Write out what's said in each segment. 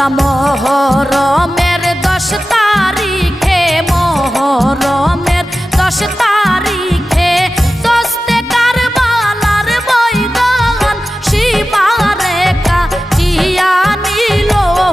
আল্লাহ মহরমের দশ তারিখে, মহরমের দশ তারিখে দশতে কারবালার বৈদান সীমারে কাটিয়া নিল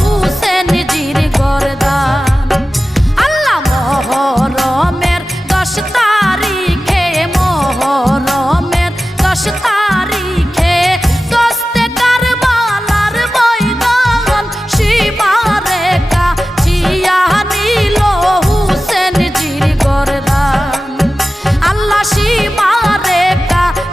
হুসেন জির গরদান। আল্লাহ মহরমের দশ তারিখে, মহরমের দশ তারিখ